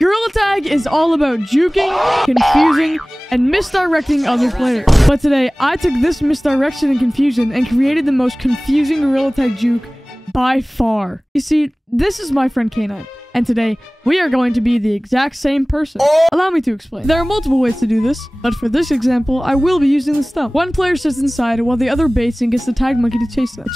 Gorilla Tag is all about juking, confusing, and misdirecting other players. But today, I took this misdirection and confusion and created the most confusing Gorilla Tag juke by far. You see, this is my friend K9. And today, we are going to be the exact same person. Allow me to explain. There are multiple ways to do this, but for this example, I will be using the stump. One player sits inside while the other baits and gets the tag monkey to chase them. The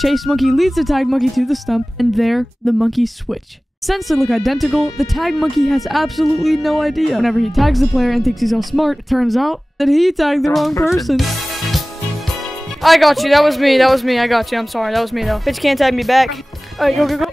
chase monkey leads the tag monkey to the stump, and there, the monkeys switch. Since they look identical, the tag monkey has absolutely no idea. Whenever he tags the player and thinks he's all smart, it turns out that he tagged the wrong, Wrong person. person. I got you. That was me. That was me. I got you. I'm sorry. That was me though. Bitch can't tag me back. Alright, go, go, go.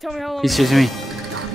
Tell me how long. He's chasing me.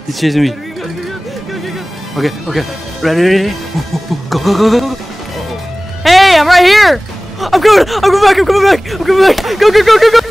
He's chasing me. Okay, okay. Ready, ready? Go, go, go, go, go. Hey, I'm right here. I'm coming. I'm coming back. I'm coming back. I'm coming back. Go, go, go, go, go, go.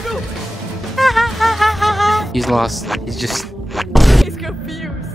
He's lost. He's just. He's confused.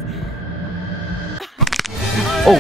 Oh.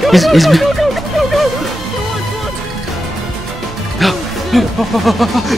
Go, He's, go, he's. go, go, go, go, go, go. Go,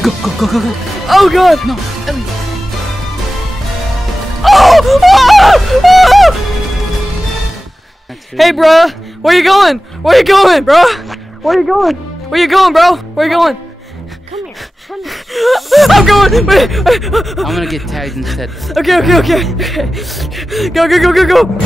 go, go, go, go. Oh god. No. Oh! Ah! Ah! Hey, bruh. Where you going? Where you going, bruh? Where you going? Where you going, bro? Where you going? Come here. Come here. I'm going. Wait. wait. I'm gonna get tagged instead. Okay, okay, okay. okay. Go, go, go, go, go.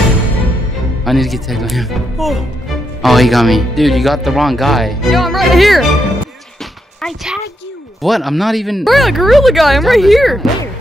I need to get tagged on him. Oh. Oh, he got me. Dude, you got the wrong guy. Yo, I'm right here. I tagged you. What? I'm not even. Where the gorilla guy? I'm right here. Where?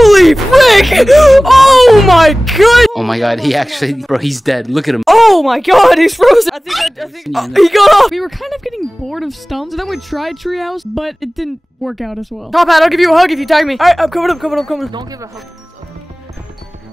Holy frick! Oh my god! Oh my god, he actually. Bro, he's dead. Look at him. Oh my god, he's frozen. I think I, I think oh, he got off. We were kind of getting bored of stumps, and then we tried Treehouse, but it didn't work out as well. Top hat, I'll give you a hug if you tag me. All right, I'm coming up, coming up, coming up. Don't give a hug.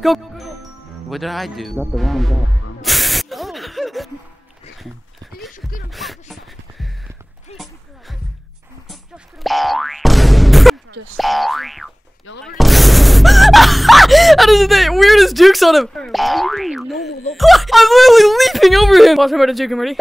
Go, go, go, go. What did I do? Got the wrong guy. Jukes on him. I'm literally leaping over him. Watch me about to juke him. Ready?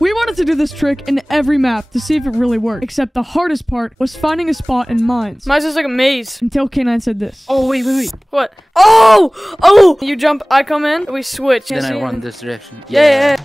We wanted to do this trick in every map to see if it really worked, except the hardest part was finding a spot in mines. Mine's just like a maze. Until K9 said this. Oh, wait, wait, wait. What? Oh! Oh! You jump, I come in, we switch. Then I run this direction. Yeah, yeah,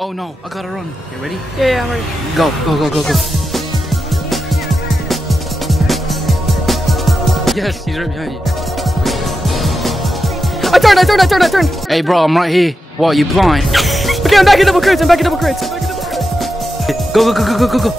Oh no, I gotta run. You ready? yeah, yeah, yeah, I'm ready. Go, go, go, go, go. Yes, he's right behind you. I turned, I turned, I turned, I turned. Hey, bro, I'm right here. What? You blind? Okay, I'm back in double crates, I'm back in double crates. I'm back in double crates. Go, go, go, go, go, go, go.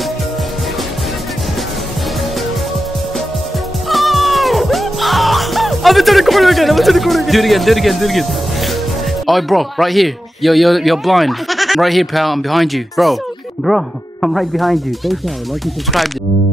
I'm gonna turn the corner again, I'm gonna turn the corner again. Do it again, do it again, do it again. Oh, bro, right here. Yo, yo, you're blind. Right here, pal. I'm behind you, bro. Bro, I'm right behind you. Stay tight. Like and subscribe.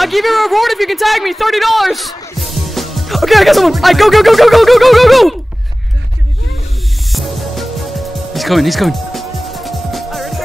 I'll give you a reward if you can tag me, $30. Okay, I got someone. I go, go, go, go, go, go, go, go, go. he's coming. He's coming.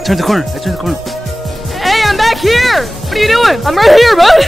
Turn the corner. I turn the corner. Hey, I'm back here. What are you doing? I'm right here, bud.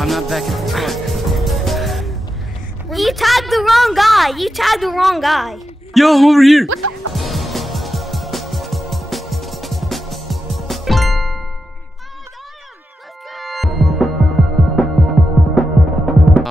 I'm not back at the. You tagged the wrong guy. You tagged the wrong guy. Yo, I'm over here.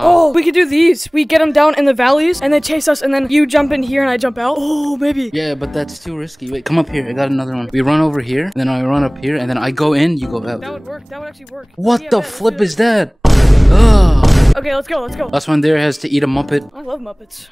Oh, oh, we could do these. We get them down in the valleys, and they chase us, and then you jump in here, and I jump out. Oh, maybe. Yeah, but that's too risky. Wait, come up here. I got another one. We run over here, then I run up here, and then I go in, you go out. That would work. That would actually work. What Yeah, the bet, flip is that? Ugh. Okay, let's go. Let's go. Last one there has to eat a Muppet. I love Muppets.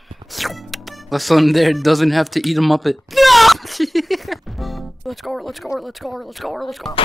Last one there doesn't have to eat a Muppet. Let's go. Let's go. Let's go. Let's go. Let's go.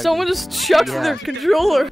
Someone just chucked their controller.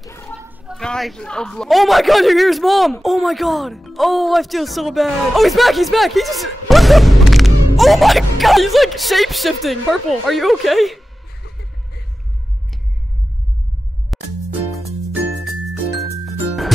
Oh my god, you hear his mom! Oh my god! Oh, I feel so bad. Oh, he's back! He's back! He just. What the? Oh my god! He's like shape shifting. Purple, are you okay?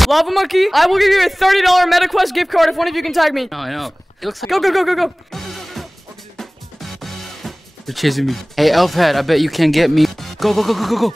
Lava Monkey, I will give you a $30 MetaQuest gift card if one of you can tag me. No, I know. It looks like Go, go, go, go, go. They're chasing me. Hey, Elfhead, I bet you can get me. Go, go, go, go, go, go.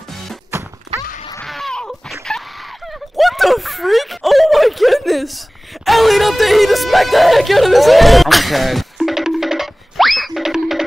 What the freak? Oh my goodness! Elliot up there, he just smacked the heck out of his head! I'm tagged.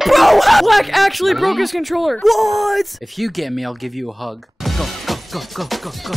Bro, Black actually broke his controller. What? If you get me, I'll give you a hug. Go, go, go, go, go, go.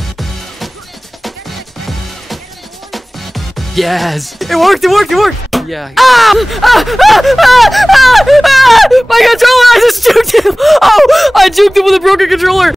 Yes. It worked, it worked, it worked. Yeah. Ah! Ah! Ah! Ah! Ah! Ah! My controller, I just juked him. Oh, I juked him with a broken controller.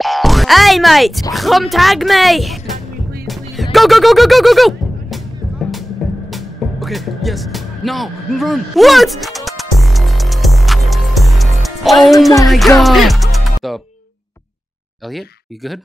Hey, mate, come tag me. Go, go, go, go, go, go, go. Okay. Yes. No. Run. What? Oh, oh my god. Stop. Elliot, you good?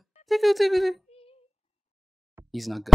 He's not good.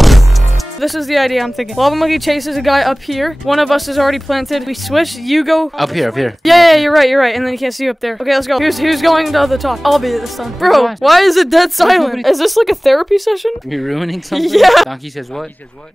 This is the idea I'm thinking. Lava Monkey chases a guy up here. One of us is already planted. We switch. You go. Up here, up here. Yeah, yeah, you're right, you're right. And then you can't see you up there. Okay, let's go. Who's who's going to the top? I'll be it this time. Bro, why is it dead silent? Is this like a therapy session? You're ruining something? Yeah. Donkey says what? He says what?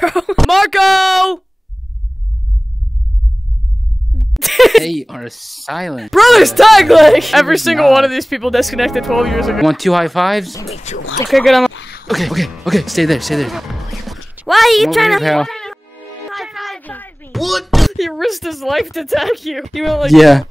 Bro. Marco! They are silent. Brothers tag like Every single not. one of these people disconnected 12 years ago. Want two high fives? Okay, good. I'm Okay, okay, okay. Stay there, stay there. Why are you Come trying over to here, high-five me? He risked his life to tag you. He went like, Yeah.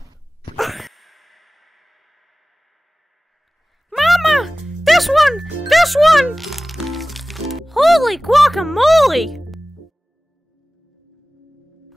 Mama, this one, this one. Holy guacamole!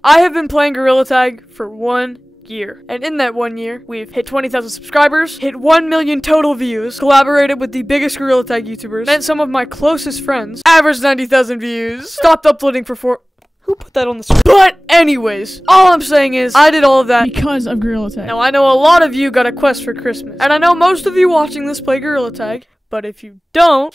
I have been playing Gorilla Tag for one year. And in that one year, we've hit 20,000 subscribers, hit 1 million total views, collaborated with the biggest Gorilla Tag YouTubers, met some of my closest friends, averaged 90,000 views, stopped uploading for four. Who put that on the screen? But, anyways, all I'm saying is, I did all of that. Because of Gorilla Tag. Now, I know a lot of you got a quest for Christmas, and I know most of you watching this play Gorilla Tag. But if you don't,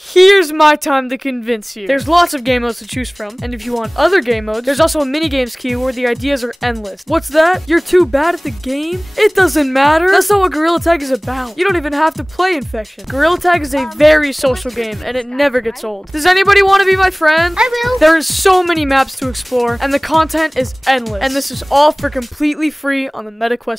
here's my time to convince you. There's lots of game modes to choose from, and if you want other game modes, there's also a minigames queue where the ideas are endless. What's that? You're too bad at the game? It doesn't matter. That's not what Gorilla Tag is about. You don't even have to play Infection. Gorilla Tag is a very social game, and it never gets old. Does anybody want to be my friend? I will. There is so many maps to explore, and the content is endless. And this is all for completely free on the MetaQuest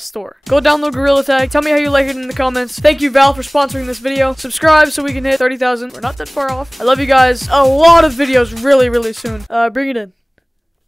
store. Go download Gorilla Tag. Tell me how you like it in the comments. Thank you, Val, for sponsoring this video. Subscribe so we can hit 30,000. We're not that far off. I love you guys. A lot of videos really, really soon. Uh, bring it in.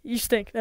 You stink. Never